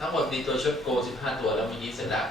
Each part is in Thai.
ทั้งหมดมีตัวชุดโก 15 ตัวแล้วมื่อกี้เสร็จแล้ว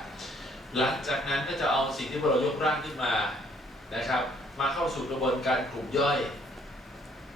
หลังจากนั้นก็จะเอาสิ่งที่พวกเรายกร่างขึ้นมานะครับ มาเข้าสู่กระบวนการกลุ่มย่อย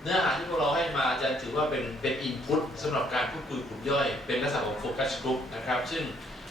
เนื้อหาที่พวกเราให้มาจะถือว่าเป็นเป็นอินพุตสำหรับการพูดคุยกลุ่มย่อย เป็นลักษณะของโฟกัสกลุ่มนะครับ ซึ่ง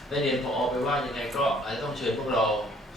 ได้เรียนพอไปว่ายังไงก็อาจจะต้องเชิญพวกเรา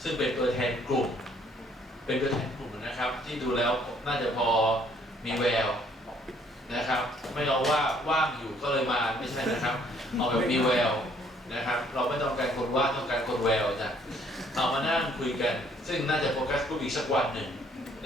ซึ่งเป็นตัวแทนกลุ่ม เป็นตัวแทนกลุ่มนะครับ ที่ดูแล้วน่าจะพอมีแวว นะครับ ไม่เอาว่าว่างอยู่ก็เลยมาไม่ใช่นะครับ เอาแบบมีแววนะครับ เราไม่ต้องการคนว่างต้องการคนแววนะเอามานั่งคุยกัน ซึ่งน่าจะโฟกัสกลุ่มอีกสักวันหนึ่ง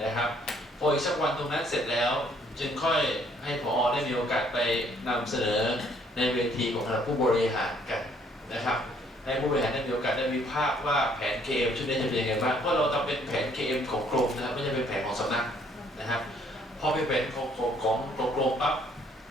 นะครับ พออีกสักวันตรงนั้นเสร็จแล้ว จึงค่อยให้พอได้มีโอกาสไปนำเสนอในเวทีของคณะผู้บริหารกันนะครับให้ผู้บริหารได้มีโอกาสได้วิพากษ์ว่าแผน KM ชุดนี้จะเป็นยังไงบ้างเพราะเราทำเป็นแผน KM ของกรมนะครับไม่ใช่เป็นแผนของสำนักนะครับพอเป็นแผนของของของ ของปั๊บ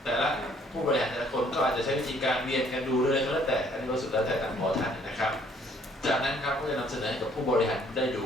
แต่ละผู้บริหารแต่ละคนก็อาจจะใช้วิธีการเวียนกันดูเลยก็แล้วแต่อันนี้ก็สุดแล้วแต่ตามพอท่านนะครับ จากนั้นครับก็จะนำเสนอให้กับผู้บริหารได้ดู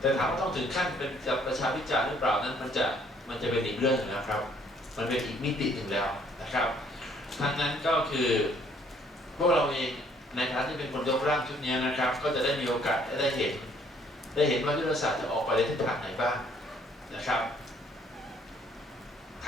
แต่ถามว่าต้องถึงขั้นเป็นกับประชาพิจารณ์หรือเปล่านั้นมันจะมันจะเป็นอีกเรื่องนึงแล้วครับ มันเป็นอีกมิติหนึ่งแล้วนะครับทั้งนั้นก็คือพวกเราเองในฐานะที่เป็นคนยกร่างชุดนี้นะครับ ก็จะได้มีโอกาสได้เห็น ได้เห็นว่ายุทธศาสตร์จะออกไปในทิศทางไหนบ้างนะครับ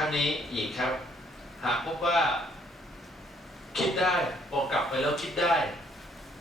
ทั้งนี้อีกครับ หากพบว่า คิดได้พอกลับไปแล้วคิดได้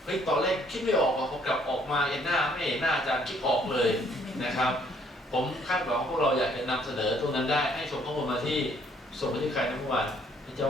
เฮ้ยตอนแรกคิดไม่ออกอะพอกลับออกมาเห็นหน้าไม่เห็นหน้าอาจารย์คิดออกเลยนะครับ ผมคาดหวังพวกเราอยากจะนำเสนอตรงนั้นได้ให้ส่งข้อมูลมาที่ส่งไปที่ใครนะเมื่อวานไอ้เจ้า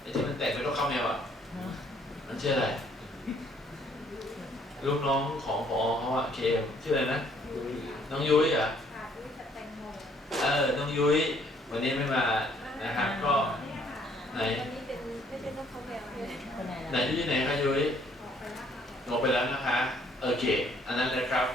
ไอ้ที่มันแต่งเป็นรถข้าวแมวอะมันชื่ออะไรลูกน้องของพอเขาอะเคมชื่ออะไรนะน้องยุ้ยอะ ค่ะด้วยแตงโม เออน้องยุ้ยวันนี้ไม่มานะครับก็เนี่ยค่ะไหนอันนี้เป็นไม่ใช่นกเขาแมวเลยคนไหนไหนล่ะที่ไหนคะยุ้ยออกไปแล้วค่ะ ลงไปแล้วนะคะโอเคอันนั้นเลยครับ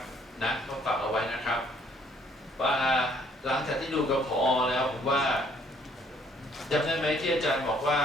นะก็ฝากเอาไว้นะครับว่าหลังจากที่ดูกับพอแล้วผมว่าจำได้ไหมที่อาจารย์บอกว่า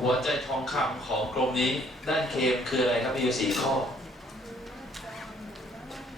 หัวใจทองคำของกรมนี้ด้านเคมคืออะไรครับมีอยู่สี่ข้อ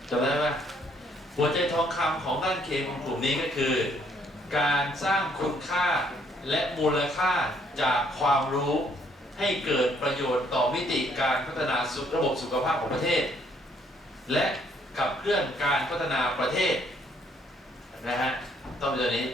จำได้ไหม หัวใจทองคำของด้านเคของกลุ่มนี้ก็คือ การสร้างคุณค่าและมูลค่าจากความรู้ให้เกิดประโยชน์ต่อมิติการพัฒนาสุขระบบสุขภาพของประเทศ และขับเคลื่อนการพัฒนาประเทศนะฮะต้องเป็นตัวนี้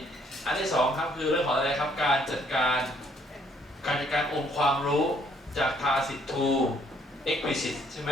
อันที่สองครับคือเรื่องของอะไรครับการจัดการ การจัดการองค์ความรู้จาก tacit to explicit ใช่ไหม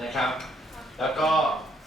นะครับ แล้วก็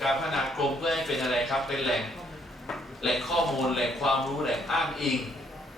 การพัฒนากรมเพื่อให้เป็นอะไรครับ เป็นแหล่งแหล่งข้อมูลแหล่งความรู้แหล่งอ้างอิง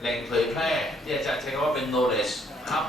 แหล่งเผยแพร่ที่อาจารย์ใช้คำว่าเป็น knowledge hub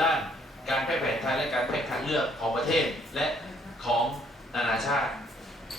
ด้านการแพทย์แผนไทยและการแพทย์ทางเลือกของประเทศและของนานาชาติ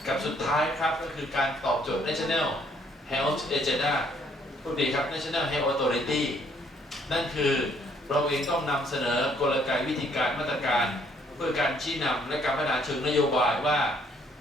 กับสุดท้ายครับก็คือการตอบโจทย์ national health agenda พูดดีครับ national health authority นั่นคือเราเองต้องนำเสนอกลไกวิธีการมาตรการ เพื่อการชี้นำและการพัฒนาเชิงนโยบายว่า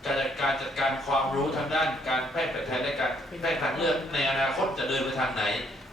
การจัดการจัดการความรู้ทางด้านการแพทย์แผนไทยและการแพทย์ทางเลือกในอนาคตจะเดินไปทางไหน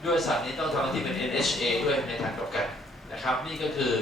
ด้วยศาสตร์นี้ต้องทำหน้าที่เป็น NHA ด้วยในทางเดียวกันนะครับ นี่ก็คือ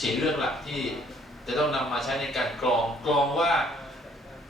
สี่เรื่องหลักที่จะต้องนำมาใช้ในการกรองกรองว่า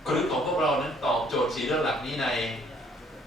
กลยุทธ์ของพวกเรานั้นตอบโจทย์สี่เรื่องหลักนี้ใน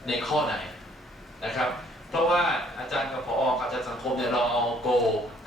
ในข้อไหนนะครับ เพราะว่าอาจารย์กับพอกับอาจารย์สังคมเนี่ยเราเอาโก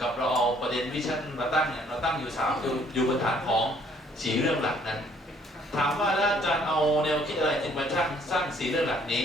กับเราเอาประเด็นวิชั่นมาตั้งเนี่ยเราตั้งอยู่สามอยู่อยู่บนฐานของสี่เรื่องหลักนั้น ถามว่าอาจารย์เอาแนวคิดอะไรจึงมาสร้างสร้างสีเรื่องหลักนี้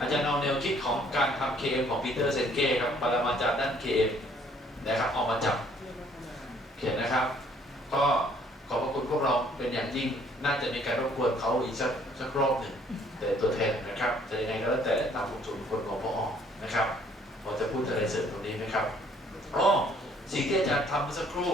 อาจารย์เอาแนวคิดของการทำ KM ของปีเตอร์เซนเก้ครับปรมาจารย์ด้าน KM นะครับเอามาจับเขียนนะครับ ก็ขอบพระคุณพวกเราเป็นอย่างยิ่ง น่าจะมีการรบกวนเขาอีกสักสักรอบหนึ่งแต่ตัวแทนนะครับ จะยังไงก็แล้วแต่ตามผมส่วนคนของพอนะครับพอจะพูดอะไรเสริมตรงนี้ไหมครับอ๋อสิ่งที่อาจารย์ทำเมื่อสักครู่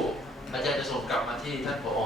อาจารย์จะส่งกลับมาที่ท่านผอ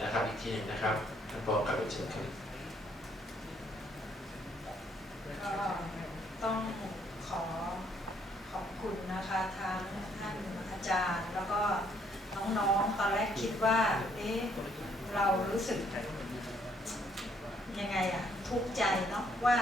นะครับอีกทีหนึ่งนะครับท่านผอกลับไปเชิญครับก็ต้องขอขอบคุณนะคะทั้งท่านอาจารย์ แล้วก็น้องๆตอนแรกคิดว่าเอ๊ะเรารู้สึกยังไงอะทุกข์ใจเนาะว่า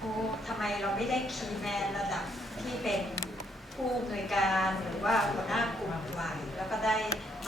โอ้ทำไมเราไม่ได้คีย์แมนระดับที่เป็นผู้อำนวยการหรือว่าหัวหน้ากลุ่มฝ่ายแล้วก็ได้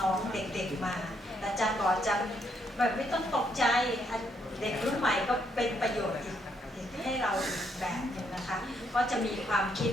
น้องเด็กๆมาอาจารย์บอกอาจารย์แบบไม่ต้องตกใจเด็กรุ่นใหม่ก็เป็นประโยชน์อีกให้เราอีกแบบหนึ่งนะคะ ก็จะมีความคิด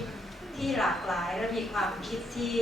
ที่หลากหลายและมีความคิดที่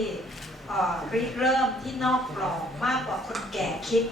เริเริ่มที่นอกกรอบมากกว่าคนแก่คิด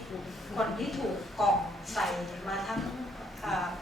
คนที่ถูกกล่องใส่มาทั้ง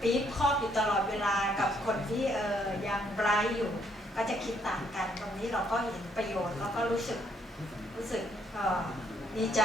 ปี๊บครอบอยู่ตลอดเวลากับคนที่เออยังไบรท์อยู่ ก็จะคิดต่างกันตรงนี้เราก็เห็นประโยชน์แล้วก็รู้สึกรู้สึกเดีใจ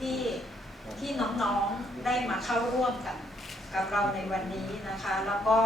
ที่ที่น้องๆได้มาเข้าร่วมกับกับเราในวันนี้นะคะ แล้วก็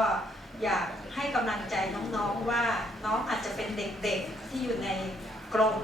อยากให้กำลังใจน้องๆว่าน้องอาจจะเป็นเด็กๆที่อยู่ในกรม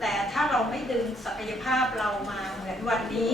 แต่ถ้าเราไม่ดึงศักยภาพเรามาเหมือนวันนี้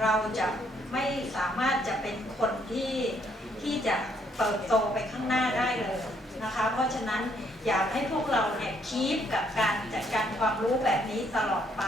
เราจะไม่สามารถจะเป็นคนที่ที่จะเติบโตไปข้างหน้าได้เลยนะคะ เพราะฉะนั้นอยากให้พวกเราเนี่ยคีปกับการจัดการความรู้แบบนี้ตลอดไป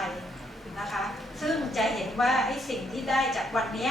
นะคะ ซึ่งจะเห็นว่าไอ้สิ่งที่ได้จากวันนี้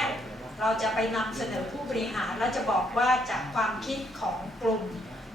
เราจะไปนำเสนอผู้บริหารแล้วจะบอกว่าจากความคิดของกลุ่ม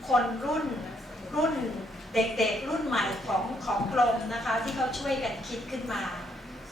คนรุ่นรุ่นเด็กๆ รุ่นใหม่ของของกรมนะคะ ที่เขาช่วยกันคิดขึ้นมา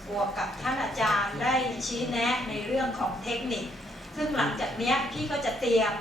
บวกกับท่านอาจารย์ได้ชี้แนะในเรื่องของเทคนิค ซึ่งหลังจากนี้พี่ก็จะเตรียม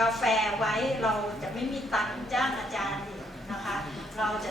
กาแฟไว้เราจะไม่มีตังค์จ้างอาจารย์นะคะ เราจะ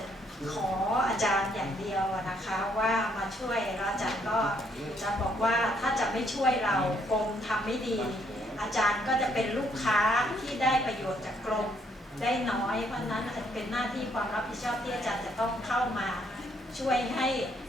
ขออาจารย์อย่างเดียวนะคะว่ามาช่วยแล้วอาจารย์ก็จะบอกว่าถ้าจะไม่ช่วยเรากรมทำไม่ดี อาจารย์ก็จะเป็นลูกค้าที่ได้ประโยชน์จากกรมได้น้อย เพราะฉะนั้นเป็นหน้าที่ความรับผิดชอบที่อาจารย์จะต้องเข้ามาช่วยให้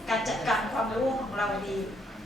การจัดการความรู้ของเราดี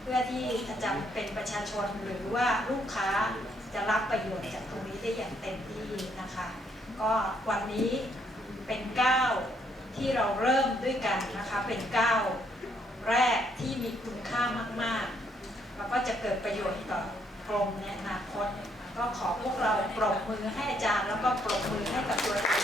เพื่อที่อาจารย์เป็นประชาชนหรือว่าลูกค้าจะรับประโยชน์จากตรงนี้ได้อย่างเต็มที่นะคะ ก็วันนี้เป็นก้าว ที่เราเริ่มด้วยกันนะคะเป็นก้าวแรกที่มีคุณค่ามากๆ แล้วก็จะเกิดประโยชน์ต่อกรมในอนาคต ก็ขอพวกเราปรบมือให้อาจารย์ แล้วก็ปรบมือให้กับตัวเอง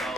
เรา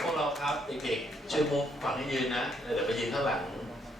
พวกเราครับเด็กๆช่วยมุกฝั่งให้ยืนนะเดี๋ยวไปยืนข้างหลัง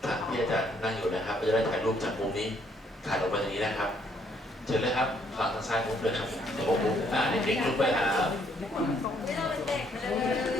ทางที่อาจารย์นั่งอยู่นะครับก็จะได้ถ่ายรูปจากมุมนี้ถ่ายออกมาอย่างนี้นะครับ เชิญเลยครับฝั่งทางซ้ายผมเลยครับเดี๋ผมอ่าเด็กๆลุกไปหา ไม่ต้เป็นเด็กเลย